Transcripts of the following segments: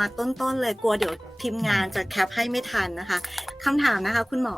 มาต้นๆเลยกลัวเดี๋ยวทีมงานจะแคปให้ไม่ทันนะคะคำถามนะคะ คุณหมอ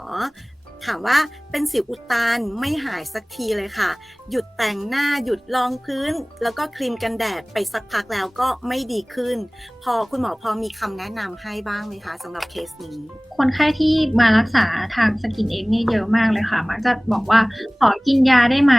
ถามว่าเป็นสิวอุดตันไม่หายสักทีเลยค่ะ หยุดแต่งหน้าหยุดรองพื้น แล้วก็ครีมกันแดดไปสักพักแล้วก็ไม่ดีขึ้น พอคุณหมอพอมีคำแนะนำให้บ้างไหมคะสำหรับเคสนี้ คนไข้ที่มารักษาทางสกินเอ็กเนี่ยเยอะมากเลยค่ะ มักจะบอกว่าขอกินยาได้ไหม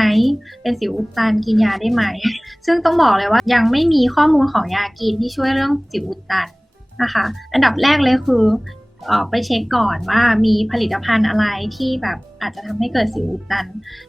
เป็นสิวอุดตันกินยาได้ไหม ซึ่งต้องบอกเลยว่ายังไม่มีข้อมูลของยากินที่ช่วยเรื่องสิวอุดตันนะคะ อันดับแรกเลยคือ ไปเช็คก่อนว่ามีผลิตภัณฑ์อะไรที่แบบอาจจะทำให้เกิดสิวอุดตัน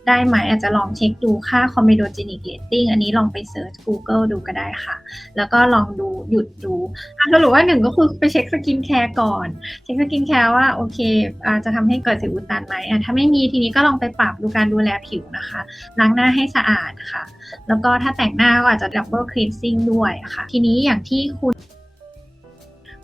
ได้ไหมอาจจะลองเช็คดูค่า comedogenic rating อันนี้ลองไปเซิร์ช Google ดูก็ได้ค่ะ แล้วก็ลองดูหยุดดูอะสรุปว่าหนึ่งก็คือไปเช็คสกินแคร์ก่อน เช็คสกินแคร์ว่าโอเคอาจะทำให้เกิดสิวอุดตันไหมถ้าไม่มีทีนี้ก็ลองไปปรับดูการดูแลผิวนะคะ ล้างหน้าให้สะอาดค่ะ แล้วก็ถ้าแต่งหน้าก็อาจจะดับเบิลคลีนซิ่งด้วยค่ะ ทีนี้อย่างที่คุณ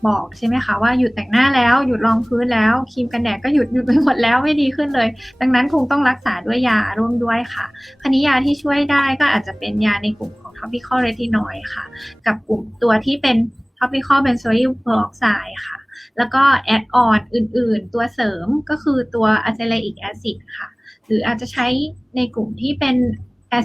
บอกใช่ไหมคะว่าหยุดแต่งหน้าแล้วหยุดรองพื้นแล้วครีมกันแดดก็หยุดหยุดไปหมดแล้วไม่ดีขึ้นเลย ดังนั้นคงต้องรักษาด้วยยาร่วมด้วยค่ะคราวนี้ยาที่ช่วยได้ก็อาจจะเป็นยาในกลุ่มของ topical retinoid ค่ะ กับกลุ่มตัวที่เป็น topical benzoyl peroxide ค่ะ แล้วก็แอดออนอื่นๆ ตัวเสริมก็คือตัว azelaic acid ค่ะ หรืออาจจะใช้ในกลุ่มที่เป็น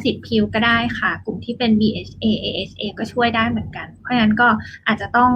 ซิดพิวก็ได้ค่ะ กลุ่มที่เป็น BHA AHA ก็ช่วยได้เหมือนกัน เพราะฉะนั้นก็อาจจะต้อง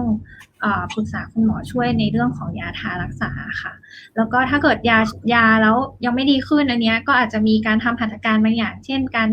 ปรึกษาคุณหมอช่วยในเรื่องของยาทารักษาค่ะ แล้วก็ถ้าเกิดยายาแล้วยังไม่ดีขึ้นอันเนี้ยก็อาจจะมีการทำหัตถการบางอย่าง เช่นการ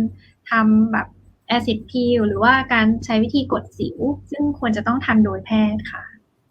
ทำแบบแอซิดพิวหรือว่าการใช้วิธีกดสิว ซึ่งควรจะต้องทำโดยแพทย์ค่ะ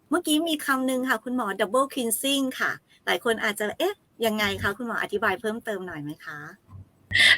เมื่อกี้มีคำหนึ่งค่ะ คุณหมอ double cleansing ค่ะ หลายคนอาจจะเอ๊ะยังไงคะคุณหมออธิบายเพิ่มเติมหน่อยไหมคะ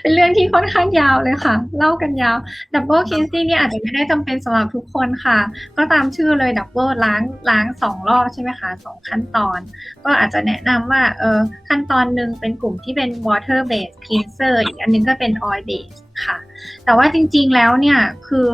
เป็นเรื่องที่ค่อนข้างยาวเลยค่ะ เล่ากันยาวดับเบิลคินซี่เนี่ยอาจจะไม่ได้จำเป็นสำหรับทุกคนค่ะ ก็ตามชื่อเลยดับเบิลล้างล้างสองรอบใช่ไหมคะสองขั้นตอน ก็อาจจะแนะนำว่าเออขั้นตอนหนึ่งเป็นกลุ่มที่เป็น water based cleanser อีกอันหนึงก็เป็น oil based ค่ะ แต่ว่าจริงๆแล้วเนี่ยคือ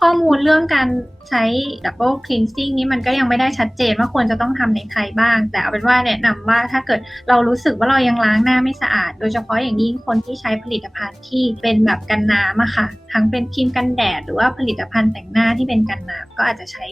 ข้อมูลเรื่องการใช้ double cleansing นี้มันก็ยังไม่ได้ชัดเจนว่าควรจะต้องทำในใครบ้าง แต่เอาเป็นว่าแนะนำว่าถ้าเกิดเรารู้สึกว่าเรายังล้างหน้าไม่สะอาด โดยเฉพาะอย่างยิ่งคนที่ใช้ผลิตภัณฑ์ที่เป็นแบบกันน้ำอะค่ะ ทั้งเป็นครีมกันแดด หรือว่าผลิตภัณฑ์แต่งหน้าที่เป็นกันน้ำก็อาจจะใช้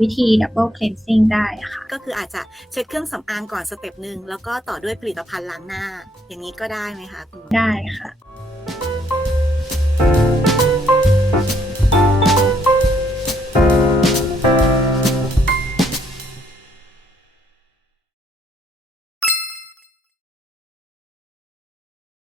วิธี double cleansing ได้ค่ะ ก็คืออาจจะเช็ดเครื่องสำอางก่อนสเต็ปหนึ่งแล้วก็ต่อด้วยผลิตภัณฑ์ล้างหน้า อย่างนี้ก็ได้ไหมคะคุณหมอได้ค่ะ